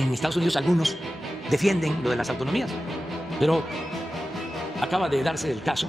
En Estados Unidos algunos defienden lo de las autonomías, pero acaba de darse el caso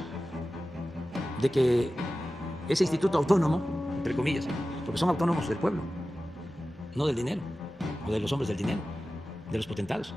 de que ese instituto autónomo, entre comillas, porque son autónomos del pueblo, no del dinero, o de los hombres del dinero, de los potentados,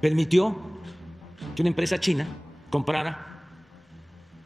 permitió que una empresa china comprara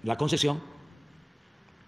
la concesión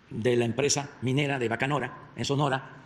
de la empresa minera de Bacanora, en Sonora,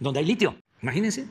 donde hay litio. Imagínense,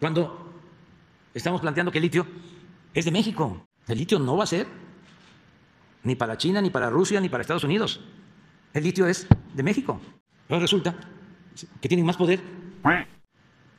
cuando estamos planteando que el litio es de México, el litio no va a ser ni para China, ni para Rusia, ni para Estados Unidos. El litio es de México. Pero resulta que tienen más poder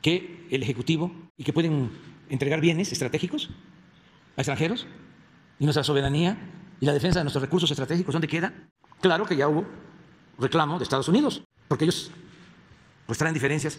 que el Ejecutivo y que pueden entregar bienes estratégicos a extranjeros y nuestra soberanía y la defensa de nuestros recursos estratégicos, ¿dónde queda? Claro que ya hubo reclamo de Estados Unidos, porque ellos pues traen diferencias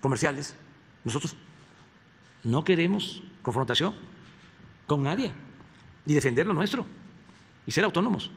comerciales. Nosotros no queremos confrontación con nadie y defender lo nuestro y ser autónomos.